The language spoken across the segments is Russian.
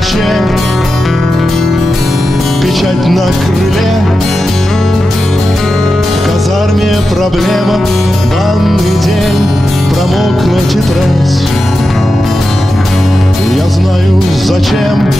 плече Печать на крыле. В казарме проблема. Банный день. Промокла тетрадь. Я знаю зачем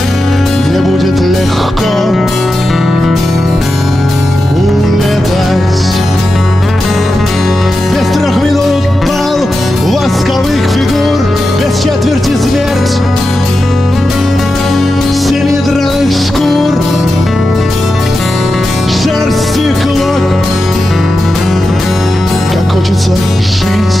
хочется жить.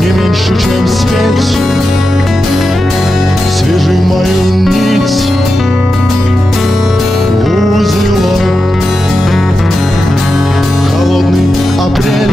Не меньше, чем спеть Свяжи мою нить. Узелок Холодный апрель.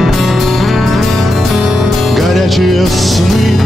Горячие сны.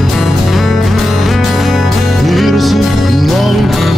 Вирусы новых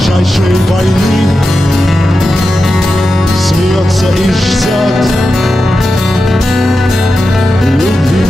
Ближайшей войны Смеется и ждет любви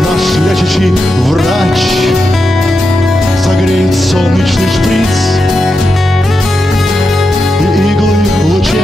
Наш лечащий врач Согреет солнечный шприц. И иглы лучей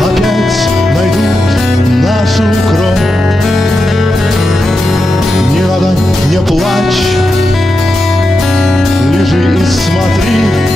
опять найдут нашу кровь. Не надо, не плачь смотри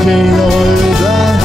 трофейного льда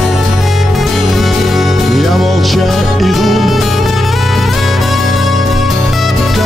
Я молча иду. К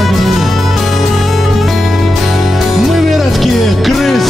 мы выродки крыс,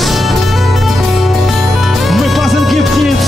мы пасынки птиц,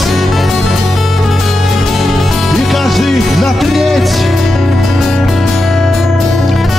и каждый на треть.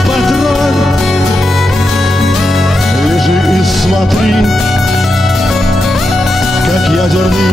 Патрон. Лежи и смотри, как ядерный